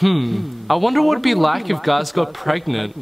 Hmm. I wonder what it'd be like if guys got pregnant.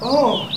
Oh.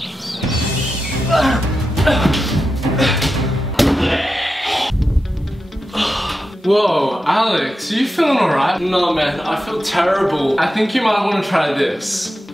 Whoa, Alex, you feeling alright? No, man, I feel terrible. I think you might want to try this.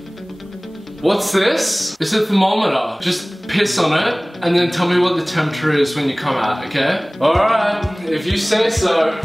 What's this? It's a thermometer. Just piss on it and then tell me what the temperature is when you come out, okay? Alright, if you say so.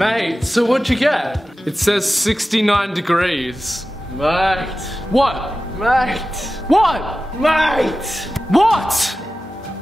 Mate, so what'd you get? It says 69 degrees. Mate. What? Mate. What? Mate. What?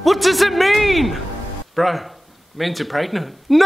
What does it mean? Bro, means you're pregnant. No!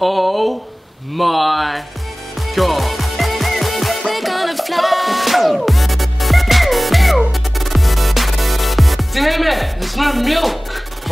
Oh my god.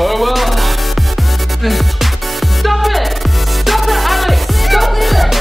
Milk! Oh well. Stop it! Stop it, Alex! Stop it!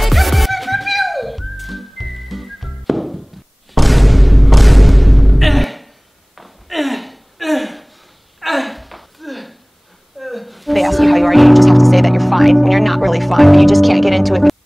They ask you how you are, you just have to say that you're fine when you're not really fine, but you just can't get into it.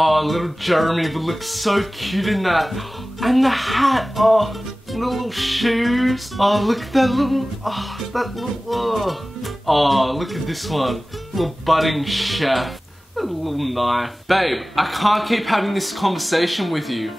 Oh, little Jeremy would look so cute in that. And the hat, oh, and the little shoes. Oh, look at that little, oh, that little, oh. Oh, look at this one. Little budding chef. A little knife. Babe, I can't keep having this conversation with you.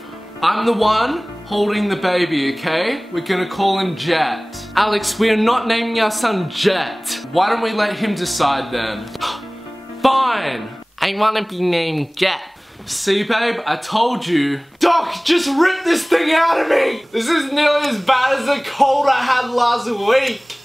I'm the one holding the baby, okay? We're gonna call him Jet. Alex, we are not naming our son Jet. Why don't we let him decide then? Fine. I wanna be named Jet. See, babe, I told you. Doc, just rip this thing out of me! This is nearly as bad as the cold I had last week.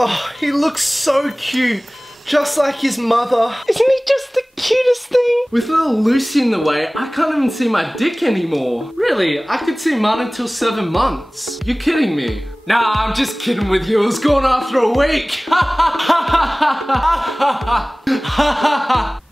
Oh, he looks so cute. Just like his mother. Isn't he just the cutest thing? With little Lucy in the way, I can't even see my dick anymore. Really, I could see mine until seven months. You're kidding me? Nah, I'm just kidding with you. It was gone after a week.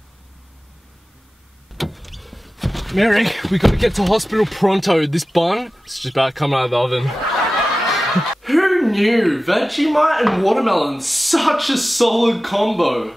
Mary, we gotta get to hospital pronto. This bun is just about come out of the oven. Who knew? Vegemite and watermelon, such a solid combo.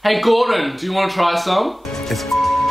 Hey Gordon, do you want to try some? It's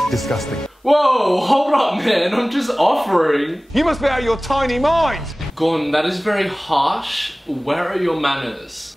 disgusting. Whoa, hold up man, I'm just offering. You must be out of your tiny mind. Gordon, that is very harsh. Where are your manners?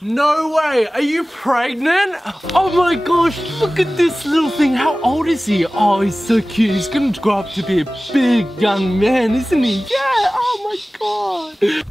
No way! Are you pregnant? Oh my gosh, look at this little thing. How old is he? Oh, he's so cute. He's gonna grow up to be a big young man, isn't he? Yeah! Oh my god!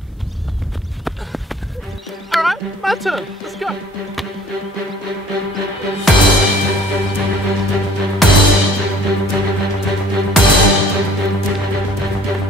Alright, my turn. Let's go.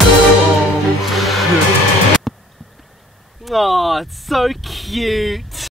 Oh, oh it's so cute.